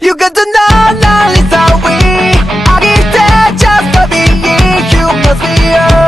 You got to know, now is that we I get there just for being you, cause we